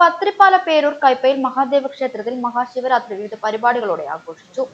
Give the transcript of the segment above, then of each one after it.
പത്രിപ്പാല പേരൂർ കൈപ്പയിൽ മഹാദേവ ക്ഷേത്രത്തിൽ മഹാശിവരാത്രി വിവിധ പരിപാടികളോടെ ആഘോഷിച്ചു.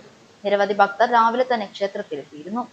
നിരവധി ഭക്തർ രാവിലെ തന്നെ ക്ഷേത്രത്തിലെത്തിയിരുന്നു.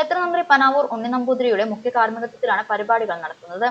ക്ഷേത്രതന്ത്രി പനാവൂർ ഉണ്ണി നമ്പൂതിരിയുടെ മുഖ്യ കാർമ്മികത്വത്തിലാണ് പരിപാടികൾ നടക്കുന്നത്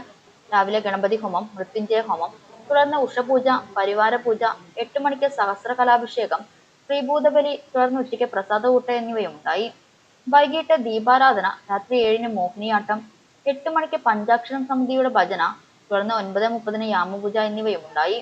രാവിലെ ഗണപതി ഹോമം മൃത്യുഞ്ജയ ഹോമം തുടർന്ന് ഉഷപൂജ പരിവാര പൂജ എട്ട് മണിക്ക് സഹസ്രകലാഭിഷേകം ശ്രീഭൂതബലി തുടർന്ന് ഉച്ചയ്ക്ക് പ്രസാദകൂട്ട എന്നിവയും ഉണ്ടായി വൈകിട്ട് ദീപാരാധന രാത്രി ഏഴിന് മോഹിനിയാട്ടം എട്ട് മണിക്ക് പഞ്ചാക്ഷരം സമിതിയുടെ ഭജന തുടർന്ന് ഒൻപത് മുപ്പതിന് യാമപൂജ എന്നിവയും ഉണ്ടായി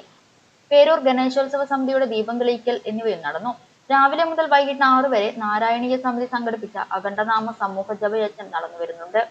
പേരൂർ ഗണേശോത്സവ സമിതിയുടെ ദീപം തെളിയിക്കൽ എന്നിവയും നടന്നു. രാവിലെ മുതൽ വൈകിട്ട് ആറു വരെ നാരായണീയ സമിതി സംഘടിപ്പിച്ച അഖണ്ഡനാമ സമൂഹ ജപയജ്ഞം നടന്നു വരുന്നുണ്ട്.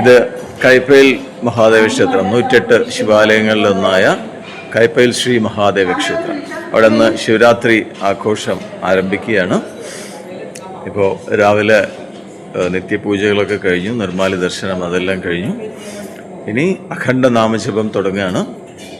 ഇത് കൈപ്പയിൽ മഹാദേവ ക്ഷേത്രം നൂറ്റെട്ട് ശിവാലയങ്ങളിലൊന്നായ കൈപ്പയിൽ ശ്രീ മഹാദേവ ക്ഷേത്രം. അവിടെ നിന്ന് ശിവരാത്രി ആഘോഷം ആരംഭിക്കുകയാണ്. ഇപ്പോൾ രാവിലെ നിത്യപൂജകളൊക്കെ കഴിഞ്ഞു നിർമ്മാല്യ ദർശനം അതെല്ലാം കഴിഞ്ഞു. ഇനി അഖണ്ഡ നാമജപം തുടങ്ങുകയാണ്.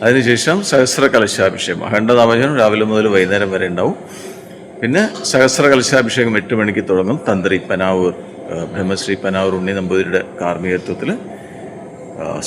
അതിനുശേഷം സഹസ്ര കലശാഭിഷേകം അഖണ്ഡ നാമജപം രാവിലെ മുതൽ വൈകുന്നേരം വരെ ഉണ്ടാവും. പിന്നെ സഹസ്ര കലശാഭിഷേകം എട്ട് മണിക്ക് തുടങ്ങും. തന്ത്രി പനാവൂർ ബ്രഹ്മശ്രീ പനാവൂർ ഉണ്ണി നമ്പൂതിരിയുടെ കാർമ്മികത്വത്തിൽ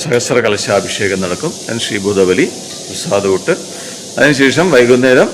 സഹസ്ര കലശാഭിഷേകം നടക്കും. അതിന് ശ്രീഭൂതബലി പ്രസാദകൂട്ട് അതിനുശേഷം വൈകുന്നേരം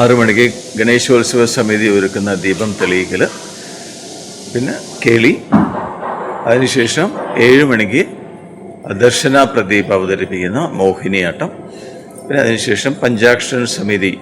ആറു മണിക്ക് ഗണേശോത്സവ സമിതി ഒരുക്കുന്ന ദീപം തെളിയിക്കൽ പിന്നെ കേളി. അതിനുശേഷം ഏഴ് മണിക്ക് ദർശന പ്രദീപ് അവതരിപ്പിക്കുന്ന മോഹിനിയാട്ടം. പിന്നെ അതിനുശേഷം പഞ്ചാക്ഷര സമിതി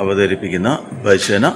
അവതരിപ്പിക്കുന്ന ഭജന.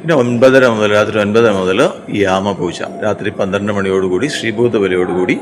പിന്നെ ഒൻപതര മുതൽ രാത്രി ഒൻപതര മുതൽ യാമപൂജ. രാത്രി പന്ത്രണ്ട് മണിയോടുകൂടി ശ്രീഭൂതബലിയോടുകൂടി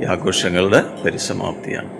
ഈ ആഘോഷങ്ങളുടെ പരിസമാപ്തിയാണ്.